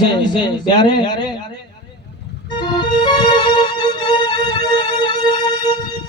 છે ત્યારે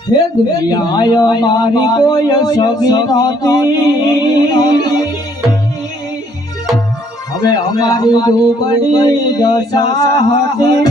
હે દુનિયા મારી કોઈ સગી હવે અમારી ડૂબડી દશા હતી.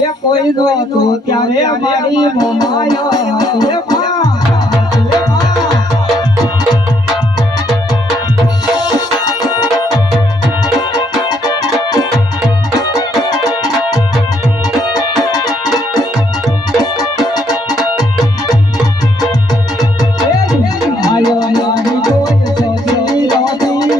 એ કોઈ તો ત્યારે અમારી મમાયો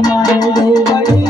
આયો મારી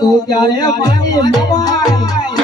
તું ક્યારે મારી મોબાઈલ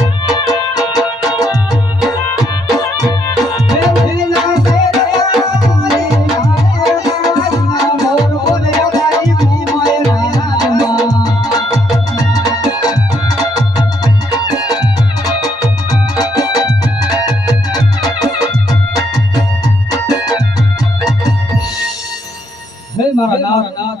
મારા નાથ.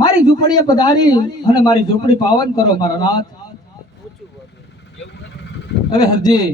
મારી ઝૂંપડીએ પધારી અને મારી ઝૂંપડી પાવન કરો મારા નાથ. અરે હરજી,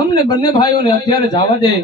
અમને બંને ભાઈઓને અત્યારે જવા દે.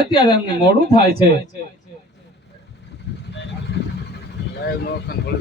અત્યારે અમને મોડું થાય છે.